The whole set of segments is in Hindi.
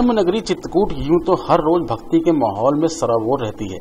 धर्म नगरी चित्रकूट यूँ तो हर रोज भक्ति के माहौल में सराबोर रहती है,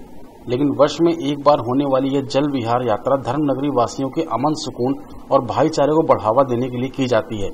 लेकिन वर्ष में एक बार होने वाली यह जल विहार यात्रा धर्म नगरी वासियों के अमन सुकून और भाईचारे को बढ़ावा देने के लिए की जाती है।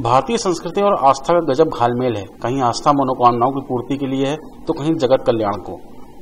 भारतीय संस्कृति और आस्था का गजब घालमेल है। कहीं आस्था मनोकामनाओं की पूर्ति के लिए है तो कहीं जगत कल्याण को।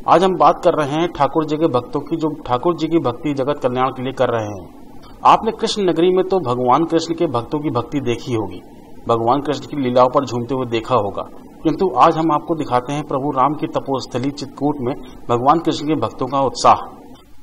आज हम बात कर रहे हैं ठाकुर जी के भक्तों की, जो ठाकुर जी की भक्ति जगत कल्याण के लिए कर रहे हैं। आपने कृष्ण नगरी में तो भगवान कृष्ण के भक्तों की भक्ति देखी होगी। भगवान कृष्ण की लीलाओं पर झूमते हुए देखा होगा। किंतु आज हम आपको दिखाते हैं प्रभु राम की तपोस्थली चित्रकूट में भगवान कृष्ण के भक्तों का उत्साह।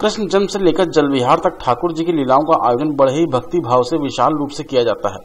कृष्ण जन्म से लेकर जल विहार तक ठाकुर जी की लीलाओं का आयोजन बड़े ही भक्ति भाव से विशाल रूप से किया जाता है।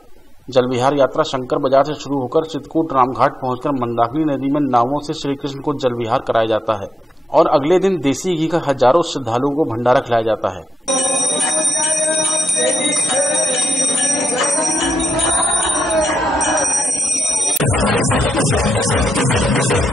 जल विहार यात्रा शंकर बाज़ार से शुरू होकर चित्रकूट रामघाट पहुंचकर मंदाकिनी नदी में नावों से श्री कृष्ण को जल विहार कराया जाता है और अगले दिन देसी घी का हज़ारों श्रद्धालुओं को भंडारा खिलाया जाता है।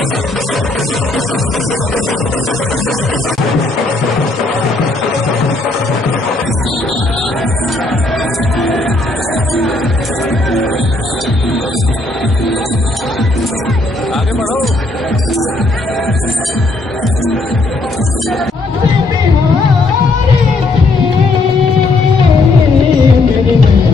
よろしくお願いします。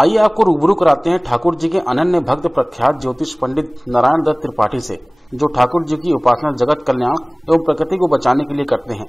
आइए आपको रूबरू कराते हैं ठाकुर जी के अनन्य भक्त प्रख्यात ज्योतिष पंडित नारायण दत्त त्रिपाठी से, जो ठाकुर जी की उपासना जगत कल्याण एवं प्रकृति को बचाने के लिए करते हैं।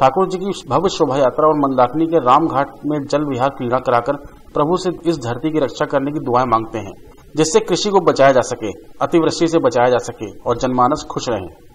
ठाकुर जी की भव्य शोभा यात्रा और मंदाकिनी के रामघाट में जल विहार क्रीड़ा कराकर प्रभु से इस धरती की रक्षा करने की दुआएँ मांगते हैं, जिससे कृषि को बचाया जा सके, अतिवृष्टि से बचाया जा सके और जनमानस खुश रहे।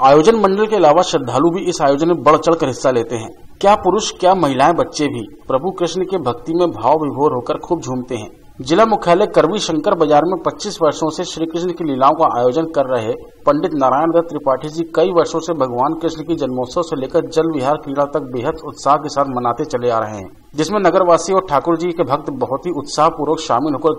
आयोजन मंडल के अलावा श्रद्धालु भी इस आयोजन में बढ़ चढ़कर हिस्सा लेते हैं। क्या पुरुष, क्या महिलाएँ, बच्चे भी प्रभु कृष्ण के भक्ति में भाव विभोर होकर खूब झूमते हैं। जिला मुख्यालय करवी शंकर बाज़ार में 25 वर्षों से श्री कृष्ण की लीलाओं का आयोजन कर रहे पंडित नारायण दत्त त्रिपाठी जी कई वर्षों से भगवान कृष्ण की जन्मोत्सव से लेकर जल विहार क्रीड़ा तक बेहद उत्साह के साथ मनाते चले आ रहे हैं, जिसमें नगरवासी और ठाकुर जी के भक्त बहुत ही उत्साह पूर्वक शामिल होकर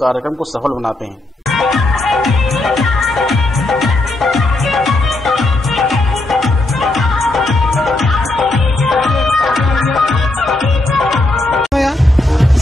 कार्यक्रम को सफल बनाते हैं।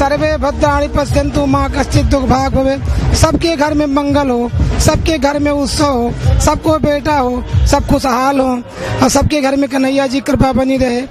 सर्वे भद्राणी पश्यंतु माँ कश्चित दुख भाग भवे। सबके घर में मंगल हो सबके घर में उत्सव हो सबको बेटा हो सब खुशहाल हो और सबके घर में कन्हैया जी कृपा बनी रहे।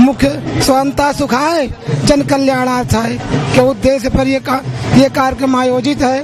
मुख्य स्वंता सुखाए जन कल्याणार्थ है के उद्देश्य पर ये का, ये कार्यक्रम आयोजित है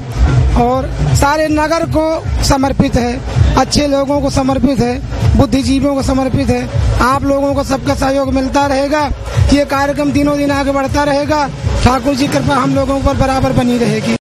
और सारे नगर को समर्पित है अच्छे लोगों को समर्पित है बुद्धिजीवियों को समर्पित है। आप लोगों को सबका सहयोग मिलता रहेगा ये कार्यक्रम दिनों दिन आगे बढ़ता रहेगा। ठाकुर जी कृपा हम लोगों पर बराबर बनी रहेगी।